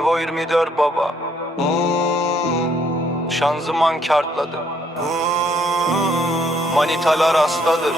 Evo 24 baba. Şanzıman kartladı. Manitalar hastadır.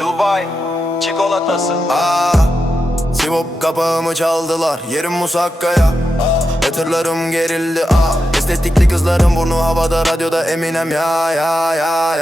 Dubai Çikolatası. Aa, Sivop kapağımı çaldılar Yerim musakkaya. Yatırlarım gerildi aa. Estetikli kızların burnu havada Radyoda Eminem. Ya ya ya ya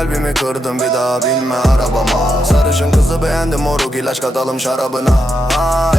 kalbimi kırdım bir daha binme arabama. Sarışın kızı beğendim moruk ilaç katalım şarabına.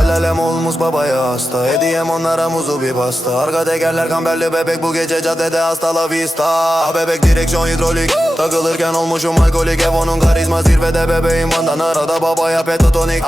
El olmuş babaya hasta Hediyem onlara muzu bir pasta. Arka tekerler kamberli bebek bu gece caddede hasta la vista. Aa, Bebek direksiyon hidrolik Takılırken olmuşum alkolik. Evo'nun karizma zirvede bebeğim Vandan. Arada babaya petatonik.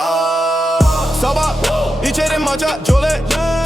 Sabah içerim maça çole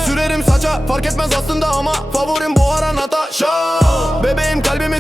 Sürerim saça fark etmez aslında ama Favorim bu ara Natasha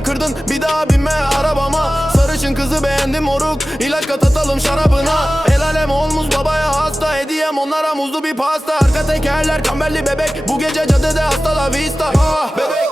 kırdın bir daha binme arabama. Sarışın kızı beğendim moruk ilaç katatalım şarabına. El alem olmuş babaya hasta Hediyem onlara muzlu bir pasta. Arka tekerler kamberli bebek Bu gece caddede hasta la vista. Ah, Bebek.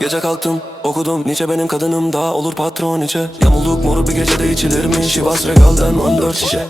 Gece kalktım okudum Nietzsche benim kadınım daha olur patron içe. Yamulduk moru bir gecede içilir mi Şivas Regal'den 14 şişe.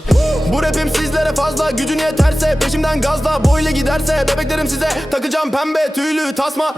Bu rapim sizlere fazla gücün yeterse Peşimden gazla boyla giderse Bebeklerim size takacağım pembe tüylü tasma